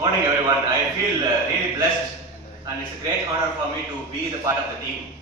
morning, everyone. I feel uh, really blessed, and it's a great honor for me to be the part of the team.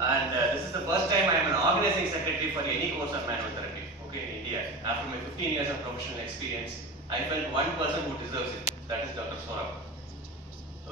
And uh, this is the first time I am an organizing secretary for any course of manual therapy, okay, in India. After my 15 years of professional experience, I felt one person who deserves it. That is Dr. Saurabh.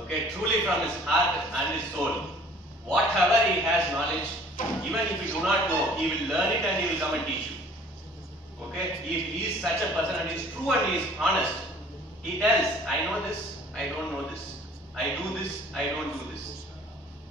Okay, truly from his heart and his soul. Whatever he has knowledge, even if you do not know, he will learn it and he will come and teach you. Okay, if he is such a person and he is true and he is honest, he tells, I know this, I don't know this. I do this, I don't do this.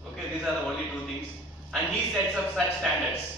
Okay, these are the only two things. And he sets up such standards.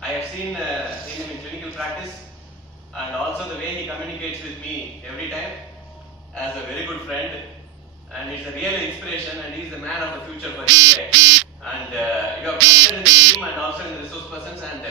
I have seen, uh, seen him in clinical practice and also the way he communicates with me every time as a very good friend and he's a real inspiration and he's the man of the future for India. And uh, you have trusted in the team and also in the resource persons and uh,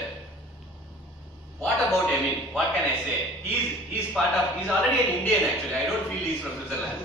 what about Emin? What can I say? He's he's part of he's already an Indian actually. I don't feel he's from Switzerland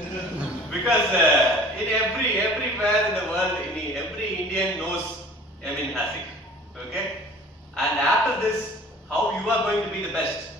because uh, in every everywhere in the world, in every Indian knows Emin Hasik. Okay, and after this, how you are going to be the best,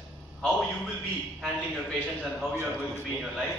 how you will be handling your patients, and how you are going to be in your life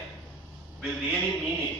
will really mean it.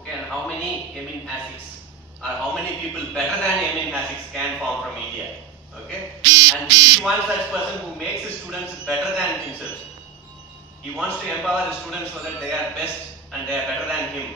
Okay, and how many Emin Hasiks or how many people better than Emin Hasiks can form from India? Okay, and is one such person who makes his students better than himself. He wants to empower the students so that they are best and they are better than him.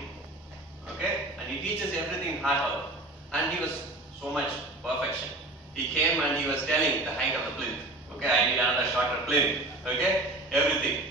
Okay, and he teaches everything heart out. And he was so much perfection. He came and he was telling the height of the plinth. Okay, I need another shorter plinth. Okay, everything.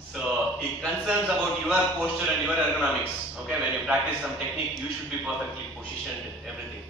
So he concerns about your posture and your ergonomics. Okay, when you practice some technique, you should be perfectly positioned. Everything.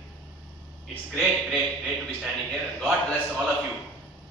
It's great, great, great to be standing here, and God bless all of you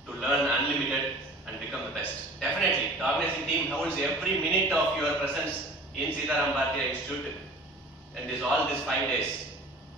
to learn unlimited and become the best. Definitely, the organizing team holds every minute of your presence in Sitaram Bhartia Institute, and there's all these five days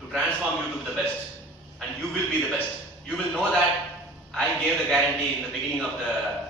to transform you to the best, and you will be the best. You will know that I gave the guarantee in the beginning of the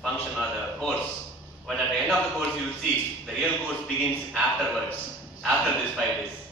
function or the course, but at the end of the course, you will see the real course begins afterwards, after these five days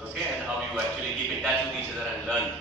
okay, and how you actually keep in touch with each other and learn.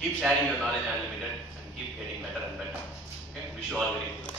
Keep sharing your knowledge unlimited and keep getting better and better. Okay, wish you all very good.